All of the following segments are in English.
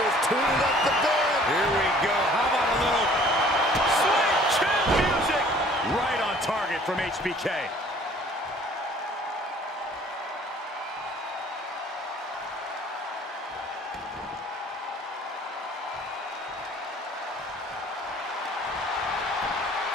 is tuning up the band. Here we go. How about a little sweet chin music? Right on target from HBK.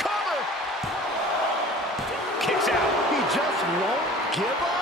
Cover. Kicks out. He just won't give up.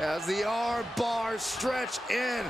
As the arm bars stretch in.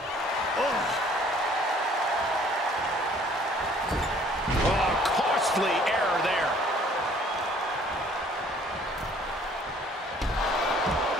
Oh, Oh, costly error there.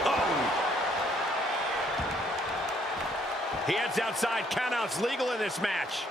Oh. He heads outside. Countouts legal in this match.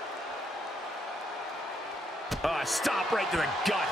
Uh, stop right to the gut.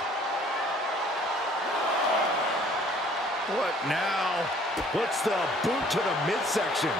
What now? Puts the boot to the midsection.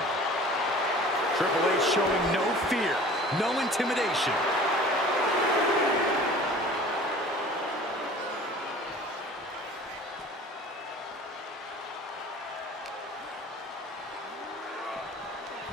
Triple H showing no fear, no intimidation.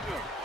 Boom!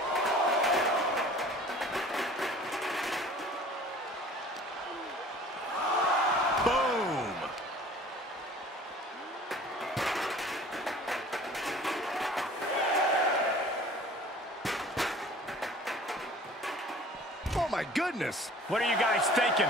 My goodness. What are you guys thinking?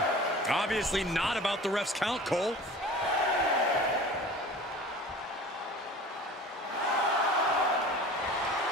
Obviously not about the ref's count, Cole.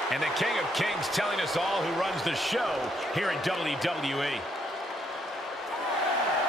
And the King of Kings telling us all who runs the show here in WWE.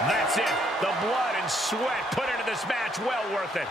That's it. The blood and sweat put into this match, well worth it.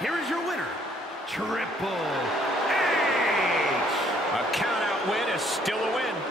Here is your winner, Triple H. A count-out win is still a win.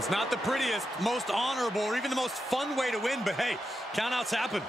It's not the prettiest, most honorable, or even the most fun way to win, but hey, countouts happen.